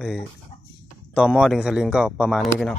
เออต่อหม้อดึงสลิงก็ประมาณนี้พี่น้อง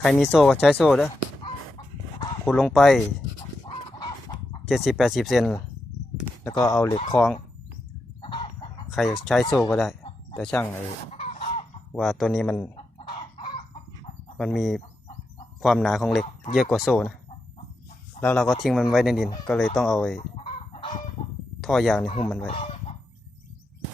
ใครมีโซ่ก็ใช้โซ่เด้อขุดลงไปเจ็ดสิบแปดสิบเซนแล้วก็เอาเหล็กคล้อง ใครใช้โซ่ก็ได้ แต่ช่างไอ้ว่าตัวนี้มัน มันมีความหนาของเหล็กเยอะกว่าโซ่นะ แล้วเราก็ทิ้งมันไว้ในดิน ก็เลยต้องเอาไอ้ท่อยางนี่หุ้มมันไว้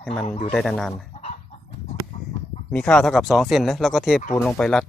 ให้มันอยู่ได้นานๆ มีค่าเท่ากับสองเส้นนะแล้วก็เทปูนลงไปรัด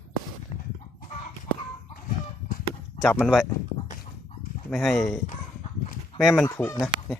จับมันไว้ ไม่ให้ไม่มันผุนะนี่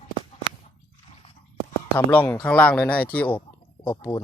ทำร่องข้างล่างเลยนะไอ้ที่อบอบปูน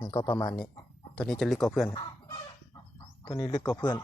นี่ก็ประมาณนี้ ตัวนี้จะลึกกว่าเพื่อน ตัวนี้ลึกกว่าเพื่อน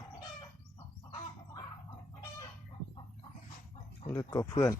ลึกกว่าเพื่อน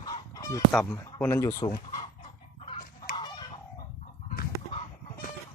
อยู่ต่ำพวกนั้นอยู่สูง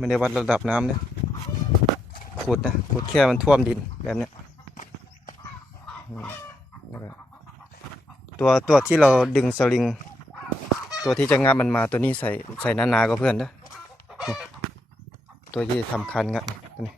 ไม่ได้วัดระดับน้ำเนี่ยขุดนะขุดแค่มันท่วมดินแบบเนี้ยตัวตัวที่เราดึงสลิง ตัวที่จะงับมันมาตัวนี้ใส่ใส่หนาๆกับเพื่อนนะตัวที่ทำคันงัดตัวนี้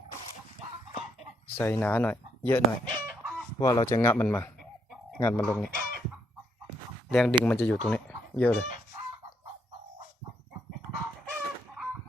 ใส่หนาหน่อย เยอะหน่อยว่าเราจะงับมันมา งัดมันลงนี่แรงดึงมันจะอยู่ตรงนี้ เยอะเลย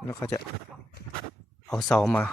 แล้วเขาจะ เอาเสามา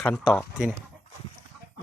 คันต่อที่นี่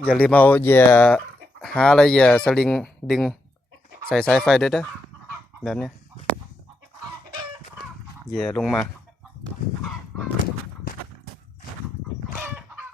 อย่าลืมเอาเหย่หาอะไรเหย่สลิงดึงใส่สายไฟด้วยเด้อแบบนี้เหย่ลงมา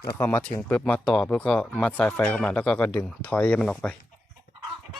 แล้วก็มาถึงปุ๊บมาต่อปุ๊บก็มัดสายไฟเข้ามา แล้วก็ก็ดึงถอยมันออกไป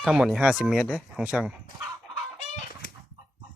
ทั้งหมดนี่ห้าสิบเมตรเด้ของช่าง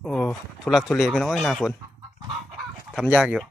โอ้ทุลักทุเลไปน้อยหน้าฝนทำยากอยู่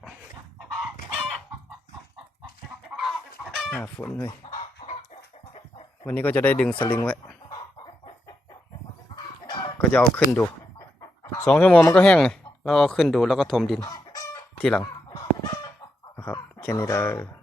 หน้าฝนเลยวันนี้ก็จะได้ดึงสลิงไว้ ก็จะเอาขึ้นดูสองชั่วโมงมันก็แห้งเลยแล้วเอาขึ้นดูแล้วก็ถมดินที่หลังนะครับแค่นี้เด้อ